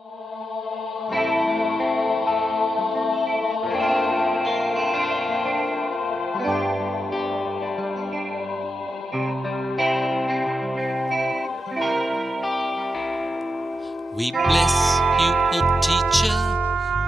We bless you, O teacher.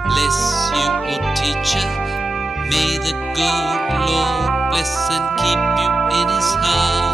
Bless you, O teacher. May the good Lord bless and keep you in his heart.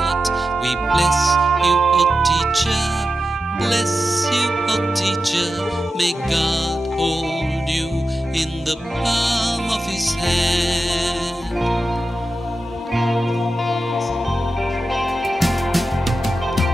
May God hold you in the palm of his hand.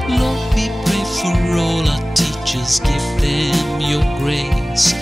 Lord, we pray for all our teachers, give them your grace,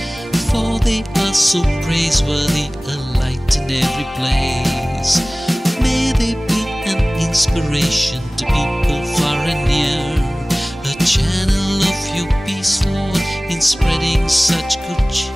for they are so praiseworthy, a light in every place. May they be an inspiration to people such good cheer.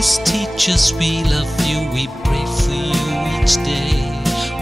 Dearest teachers, we love you, we pray for you each day.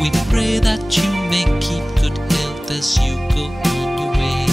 We pray that you may keep good health as you go on your way.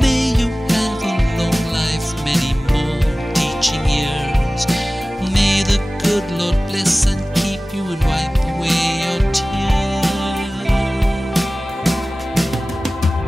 May you have a long life, many more teaching years. May the good Lord bless and keep you and wipe away your tears.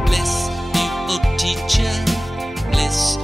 Bless you, O teacher. Bless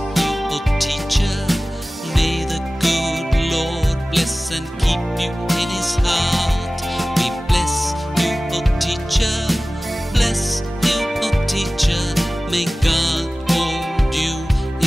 Hold you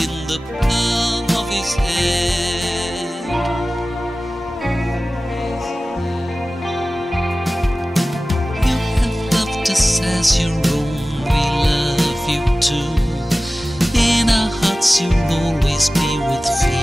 in the palm of his hand. You have us as your we love you too. In our hearts you'll always be with feelings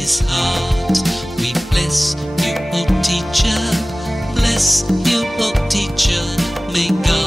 his heart. We bless you, O teacher, bless you, O teacher. May God